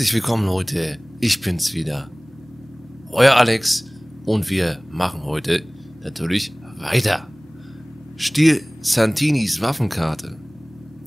Herzlich willkommen Leute, ich bin's wieder. Euer Alex und wir machen heute natürlich weiter. Stil Santinis Waffenkarte.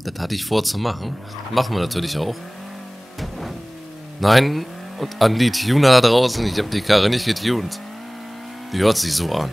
Das hatte ich vor zu machen. Machen wir natürlich auch. Nein, und an die Tuner da draußen, ich habe die Karre nicht getuned. Die hört sich so an.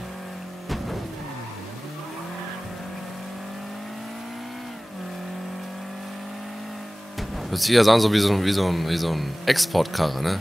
Hört sich ja an so wie so, wie so ein, so ein Exportkarre, ne?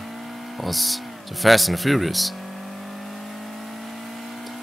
Aus The Fast and Furious.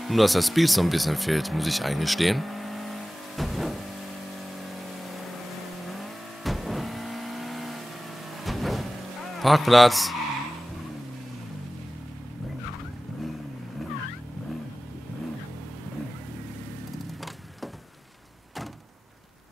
Nur, dass das Speed so ein bisschen fehlt, muss ich eingestehen. Parkplatz.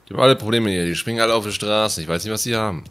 Die haben alle Probleme hier. Die springen alle auf die Straße. Ich weiß nicht, was sie haben.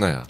Naja.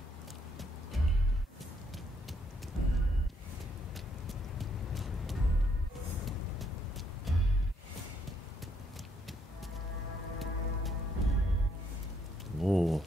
Oh.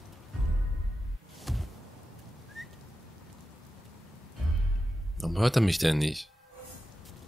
Warum hört er mich denn nicht?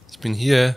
Ich bin hier.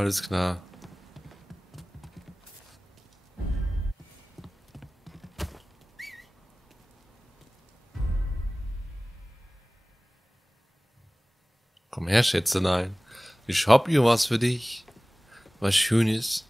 Alles klar. Komm her, Schätzelein. Ich hab hier was für dich. Was Schönes.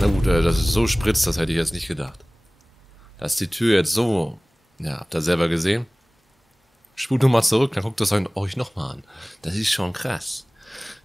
Na gut, äh, dass es so spritzt, das hätte ich jetzt nicht gedacht. Dass die Tür jetzt so... Ja, habt ihr selber gesehen? Spult nur mal zurück, dann guckt das euch nochmal an. Das ist schon krass.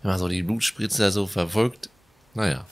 Wenn man so die Blutspritze so verfolgt. Naja.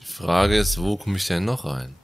Die Frage ist, wo komme ich denn noch rein?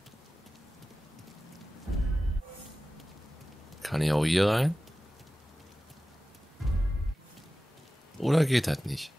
Kann ich auch hier rein? Oder geht das nicht?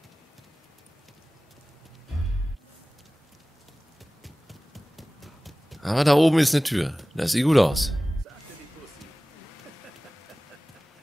Aber da oben ist eine Tür. Das sieht gut aus.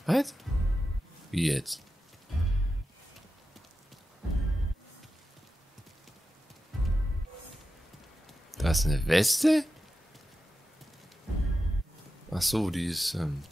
Was? Wie jetzt? Das ist eine Weste? Ach so, die ist... Ähm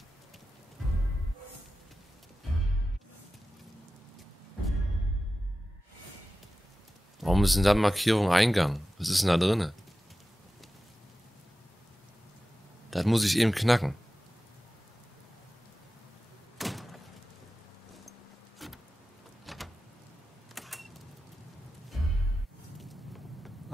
Warum ist denn da Markierung Eingang? Was ist denn da drinne? Das muss ich eben knacken.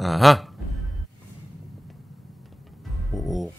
Aha. Oh, oh.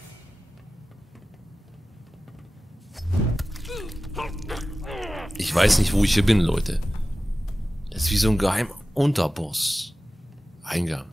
Ich weiß nicht, wo ich hier bin, Leute. Das ist wie so ein geheimer Unterboss. Eingang.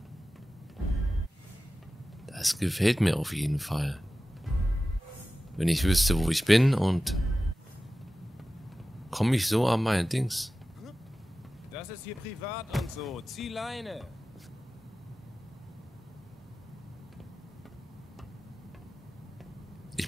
Das gefällt mir auf jeden Fall. Wenn ich wüsste, wo ich bin und komme ich so an mein Dings. Das ist hier privat und so. Zieh Leine.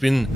Bin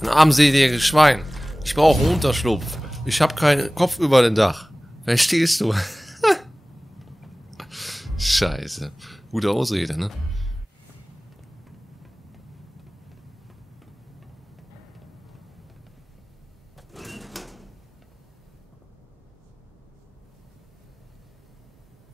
ein armseliges Schwein. Ich brauche einen Unterschlupf. Ich habe keinen Kopf über dem Dach. Verstehst du? Scheiße. Gute Ausrede, ne?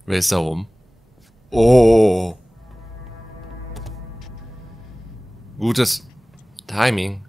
Wer ist da oben? Oh. Gutes Timing.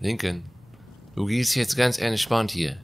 Lincoln. Du gehst jetzt ganz entspannt hier.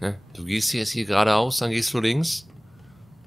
Ne? Du gehst jetzt hier geradeaus, dann gehst du links.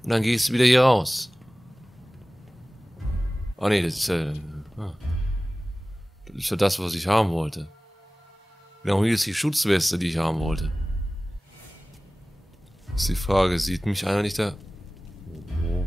Und dann gehst du wieder hier raus. Oh nee, das ist, äh, ah. das ist ja das, was ich haben wollte. Genau, hier ist die Schutzweste, die ich haben wollte. ist die Frage, sieht mich einer nicht da... Oh.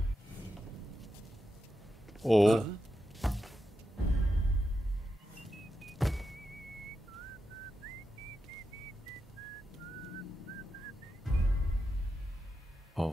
Oh,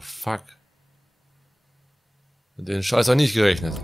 fuck. Mit den Scheiß nicht gerechnet.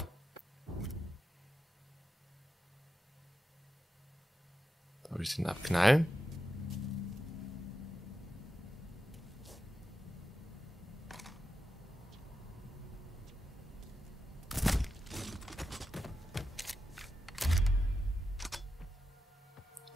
ich den abknallen?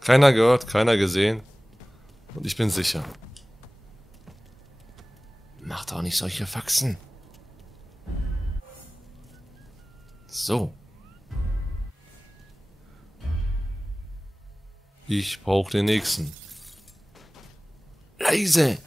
Keiner gehört, keiner gesehen. Und ich bin sicher. Nicht solche Faxen. So. Ich brauche den nächsten. Leise!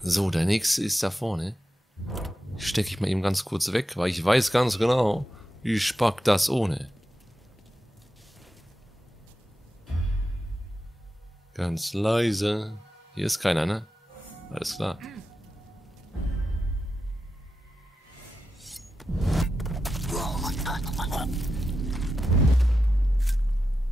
So, der nächste ist da vorne. Stecke ich mal eben ganz kurz weg, weil ich weiß ganz genau, ich pack das ohne. Ganz leise. Hier ist keiner, ne? Alles klar.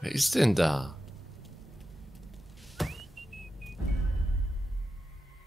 Wer ist denn da?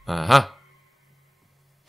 Aha.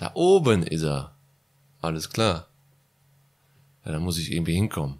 Da oben ist er. Alles klar. Ja, da muss ich irgendwie hinkommen.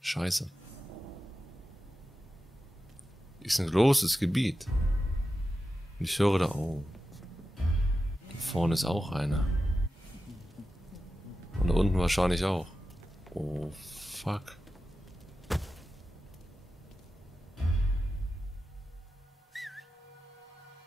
Scheiße. Ist ein großes Gebiet. Ich höre da, oh. Da vorne ist auch einer. Und da unten wahrscheinlich auch. Oh, fuck.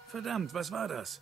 Verdammt, was war das?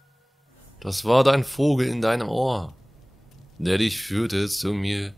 Das war dein Vogel in deinem Ohr, der dich führte zu mir.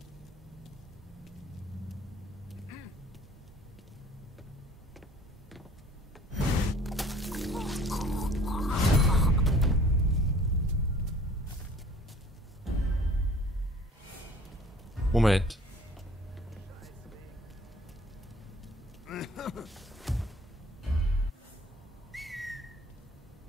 Moment.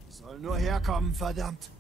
Soll nur herkommen, verdammt.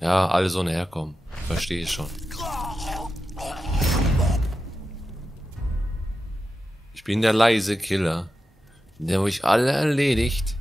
Ja, alle sollen herkommen. Verstehe ich schon. Ich bin der leise Killer, der euch alle erledigt.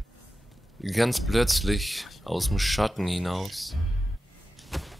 Ganz plötzlich aus dem Schatten hinaus.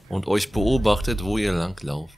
Und euch beobachtet, wo ihr langlauft.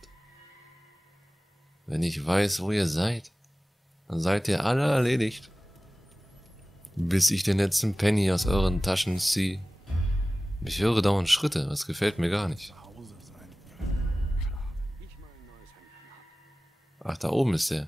Wenn ich weiß, wo ihr seid, dann seid ihr alle erledigt. Bis ich den letzten Penny aus euren Taschen ziehe. Ich höre dauernd Schritte, das gefällt mir gar nicht. Ach, da oben ist der.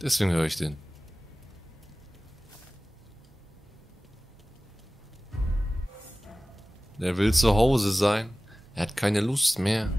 Deswegen höre ich den. Der will zu Hause sein. Er hat keine Lust mehr.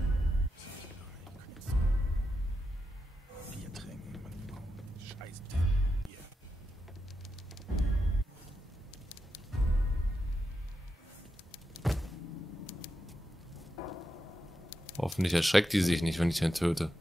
Hoffentlich erschreckt die sich nicht, wenn ich ihn töte.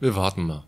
Wir warten mal.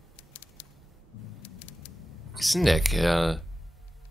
Wo ist denn der Kerl?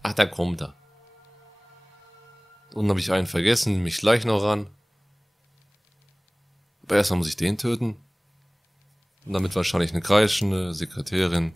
Ach, da kommt er. Unten habe ich einen vergessen, mich gleich noch ran. Aber erstmal muss ich den töten. Und damit wahrscheinlich eine kreischende Sekretärin,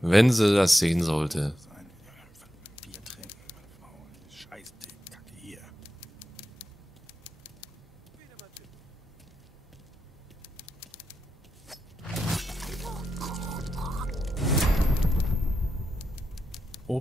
wenn sie das sehen sollte. Sein. Bier trinken, meine Frau. Scheiß Kacke hier.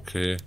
Okay.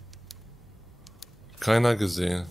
Keiner gesehen.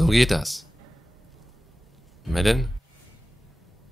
So geht das. Madden?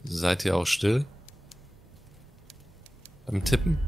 Seid ihr auch still? Beim Tippen?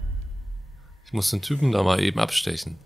Ich muss den Typen da mal eben abstechen.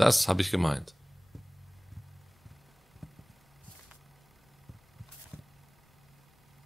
Das habe ich gemeint.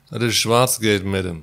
Das ist Schwarzgeld, Madame.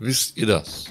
Wisst ihr das?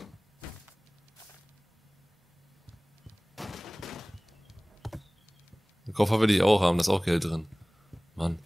Den Koffer will ich auch haben, da ist auch Geld drin. Mann.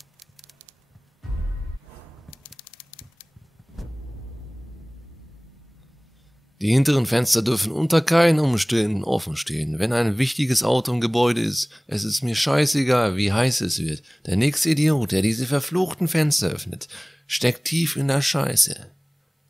Die hinteren Fenster dürfen unter keinen Umständen offen stehen. Wenn ein wichtiges Auto im Gebäude ist, es ist mir scheißegal, wie heiß es wird. Der nächste Idiot, der diese verfluchten Fenster öffnet, steckt tief in der Scheiße.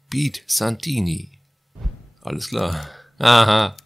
Beat Santini. Alles klar. Aha.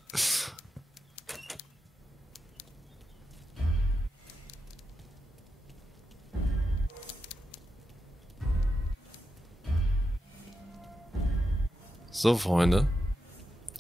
So, Freunde.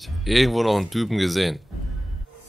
Ich habe irgendwo noch einen Typen gesehen.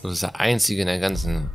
Das ist der einzige in der ganzen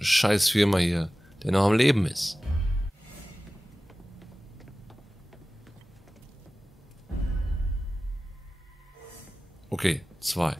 Scheißfirma hier, der noch am Leben ist. Okay, zwei.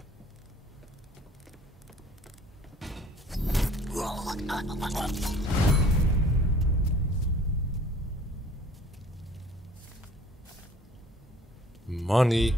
Money.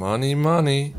Money, money.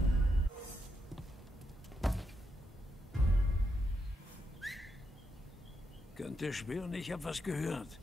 Könnt ihr schwören, ich hab was gehört.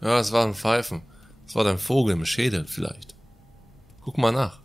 Ja, es war ein Pfeifen. Es war dein Vogel im Schädel vielleicht. Guck mal nach.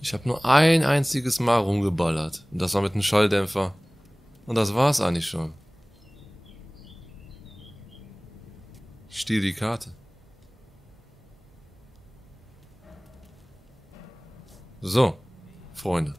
Ich habe nur ein einziges Mal rumgeballert. Und das war mit einem Schalldämpfer. Und das war's eigentlich schon. Ich stehe die Karte. So, Freunde.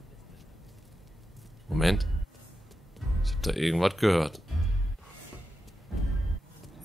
Moment. Ich habe da irgendwas gehört.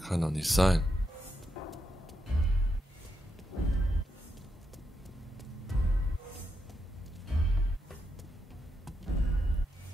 Kann doch nicht sein.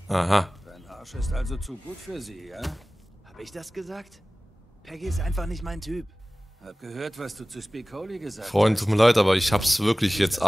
Aha. Dein Arsch ist also zu gut für sie, ja? Hab ich das gesagt? Peggy ist einfach nicht mein Typ. Hab gehört, was du zu Spicoli gesagt Freunde, tut mir leid, aber ich hab's wirklich jetzt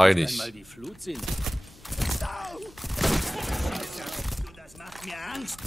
das macht mir Angst.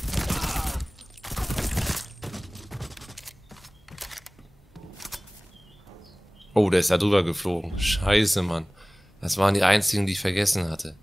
Oh, der ist da drüber geflogen. Scheiße, Mann. Das waren die einzigen, die ich vergessen hatte.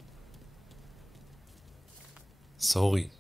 Sorry.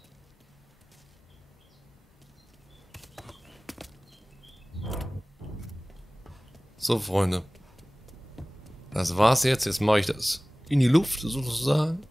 So, Freunde. Das war's jetzt. Jetzt mache ich das in die Luft, sozusagen.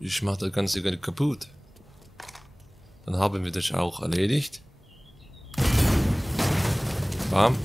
Ich mache das Ganze gerne kaputt. Dann haben wir das auch erledigt. Bam.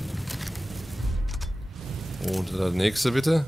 Und der nächste bitte.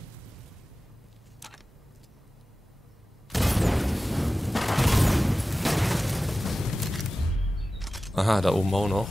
Aha, da oben auch noch.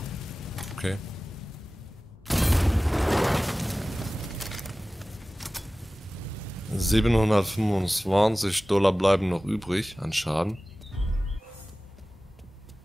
Okay. Siebenhundertfünfundzwanzig Dollar bleiben noch übrig an Schaden.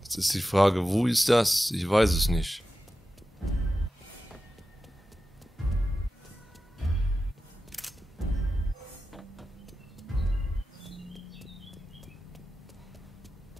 Jetzt ist die Frage, wo ist das? Ich weiß es nicht.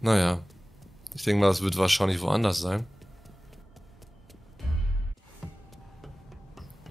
Naja. Ich denke mal, das wird wahrscheinlich woanders sein.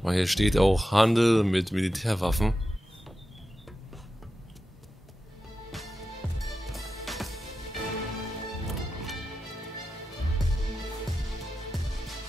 Weil hier steht auch Handel mit Militärwaffen.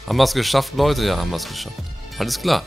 Haben wir es geschafft, Leute? Ja, haben wir es geschafft. Alles klar.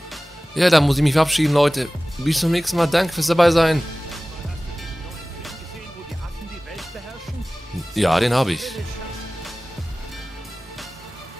Ja, dann muss ich mich verabschieden, Leute. Bis zum nächsten Mal. Danke fürs dabei sein. Ja, den habe ich.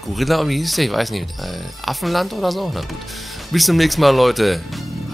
Gorilla, wie hieß der? Ich weiß nicht. Äh, Affenland oder so? Na gut. Bis zum nächsten Mal, Leute.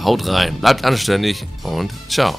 Haut rein, bleibt anständig und ciao.